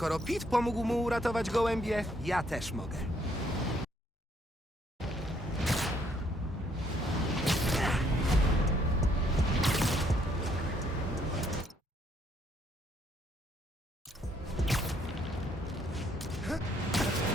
Skoro Pete pomógł mu uratować gołębie, ja też mogę.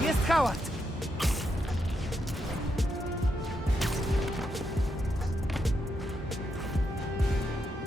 Jest Howard!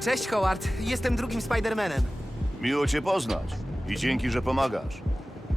Cześć, Howard. Jestem drugim Spidermanem. Miło cię poznać i dzięki, że pomagasz.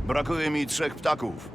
Brakuje mi trzech ptaków,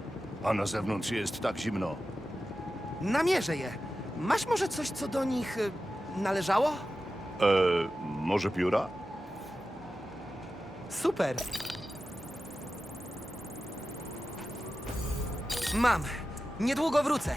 a na zewnątrz jest tak zimno. Namierzę je. Masz może coś, co do nich y, należało? Eee, może pióra? Super. Mam. Niedługo wrócę.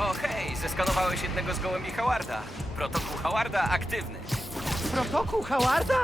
O hej, zeskanowałeś jednego z gołębi Howarda. Protokół Howarda aktywny. Protokół Howarda?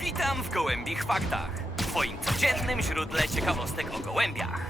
Witam w Gołębich Faktach. Twoim codziennym źródle ciekawostek o gołębiach.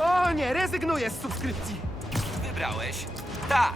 O nie, rezygnuję z subskrypcji. Wybrałeś? Tak.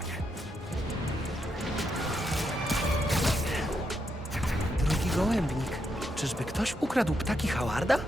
Drogi gołębnik, czyżby ktoś ukradł ptaki Howarda?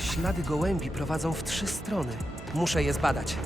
Ślady gołębi prowadzą w trzy strony. Muszę je zbadać.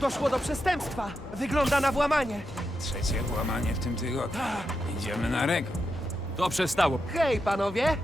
Doszło do przestępstwa. Wygląda na włamanie. Trzecie włamanie w tym tygodniu. Idziemy na rekord. To przestało. Hej, panowie!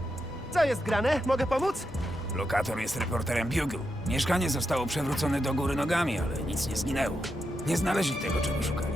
Co jest grane? Mogę pomóc? Lokator jest reporterem Bugle. Mieszkanie zostało przewrócone do góry nogami, ale nic nie zginęło. Nie znaleźli tego, czego szukali.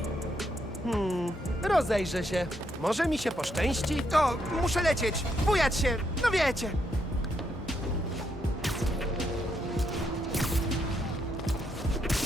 Rozejrzę się. Może mi się poszczęści? O, muszę lecieć. Bujać się. No wiecie.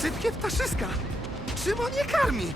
Sypkie ptaszyska. Czym on je karmi?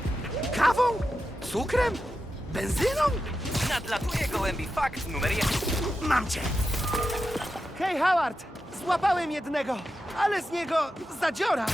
Kawą? Cukrem? Benzyną? Nadlatuje Gołębi Fakt numer jeden. Mam cię. Hej, Howard! Złapałem jednego, ale z niego zadziora.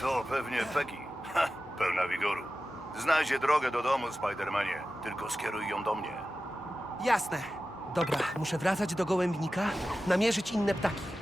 To pewnie Peggy. Ha, pełna wigoru. Znajdzie drogę do domu, Spidermanie. Tylko skieruj ją do mnie. Jasne. Dobra, muszę wracać do gołębnika, namierzyć inne ptaki.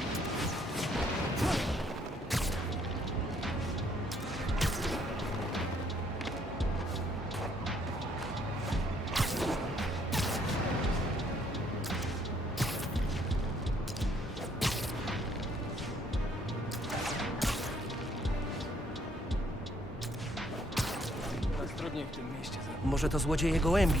Trudniej w tym mieście. Może to złodzieje gołębi.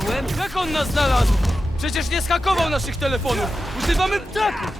Gołęb, jak on nas znalazł? Przecież nie skakował naszych telefonów. Używamy ptaków.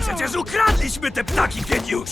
Przecież ukradliśmy te ptaki, geniusz!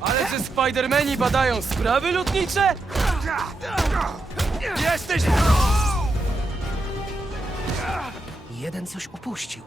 Ale że Spidermani badają sprawy lotnicze? Jesteś... Jeden coś upuścił.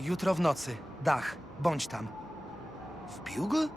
Jutro w nocy. Dach. Bądź tam. W Bugle?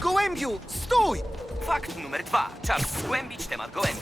Gołębiu, stój! Fakt numer dwa. Czas zgłębić temat gołębi.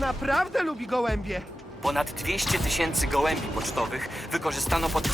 Naprawdę lubi gołębie. Ponad 200 tysięcy gołębi pocztowych wykorzystano pod...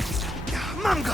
Mam go!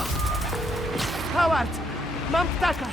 Howard, mam ptaka.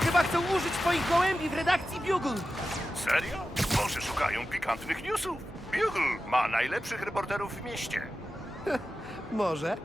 Chyba chcą użyć twoich gołębi w redakcji Bugle. Serio? Może szukają pikantnych newsów. Bugle ma najlepszych reporterów w mieście. Może.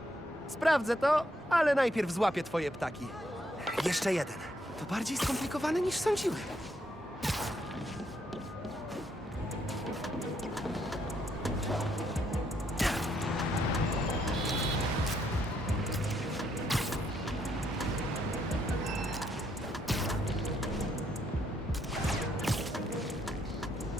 Sprawdzę to, ale najpierw złapię twoje ptaki. Jeszcze jeden. To bardziej skomplikowane niż sądziłem.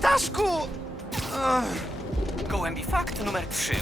Ptaszku! Gołębi Fakt numer trzy.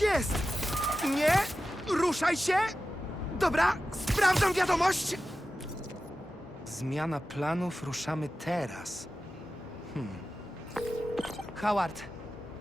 Jest! Nie! Ruszaj się! Dobra, sprawdzam wiadomość! Zmiana planów, ruszamy teraz. Hmm. Howard,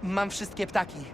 mam wszystkie ptaki.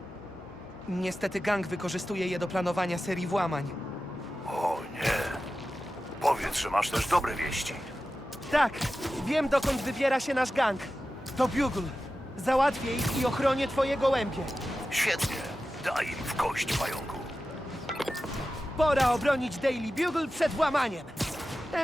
Niestety gang wykorzystuje je do planowania serii włamań. O nie. Powiedz, że masz też dobre wieści. Tak, wiem dokąd wybiera się nasz gang. To Bugle. Załatwię ich i ochronię twoje gołębie. Świetnie. Daj im w kość, pająku. Pora obronić Daily Bugle przed włamaniem.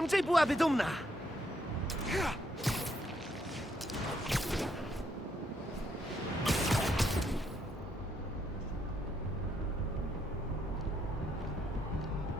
MJ byłaby dumna.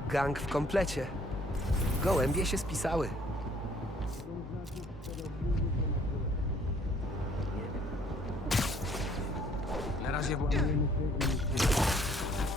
Gang w komplecie. Gołębie się spisały. Się i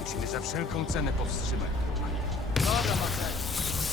musimy za wszelką cenę powstrzymać. Dobra, Marcel.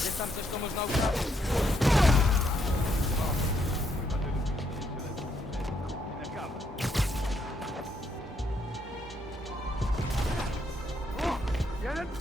Jest tam coś, co można ukraść? Niespodzianka!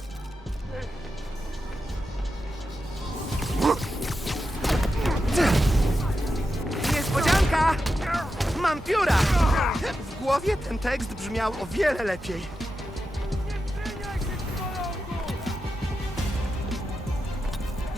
Głowie ten tekst brzmiał o wiele lepiej.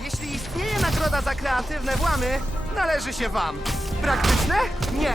Jeśli istnieje nagroda za kreatywne włamy, należy się wam. Praktyczne? Nie.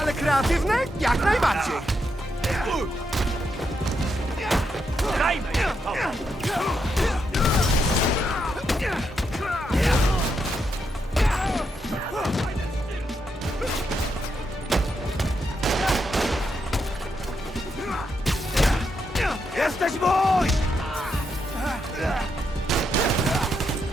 Ale kreatywne? Jak najbardziej. Jesteś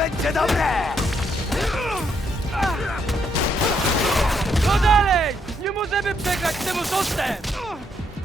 będzie dobre! No dalej! Nie możemy przegrać z tym oszustem!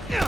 Nie,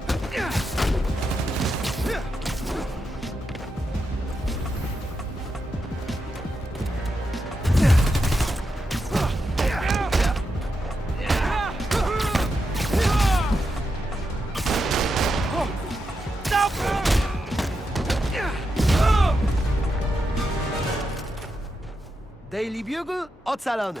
Daily Bugle ocalony.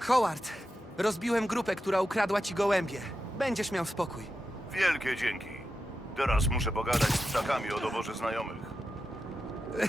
Howard, rozbiłem grupę, która ukradła ci gołębie. Będziesz miał spokój. Wielkie dzięki. Teraz muszę pogadać z ptakami o doborze znajomych.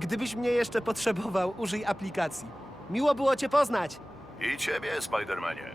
Gdybyś mnie jeszcze potrzebował, użyj aplikacji. Miło było cię poznać. I ciebie, Spidermanie.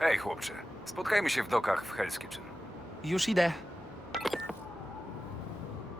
Ej, chłopcze, spotkajmy się w dokach w Hell's Kitchen. Już idę.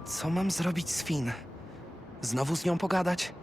Co mam zrobić z Finn? Znowu z nią pogadać?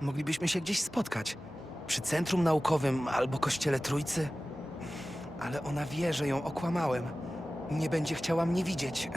Moglibyśmy się gdzieś spotkać. Przy centrum naukowym albo kościele Trójcy. Ale ona wie, że ją okłamałem. Nie będzie chciała mnie widzieć.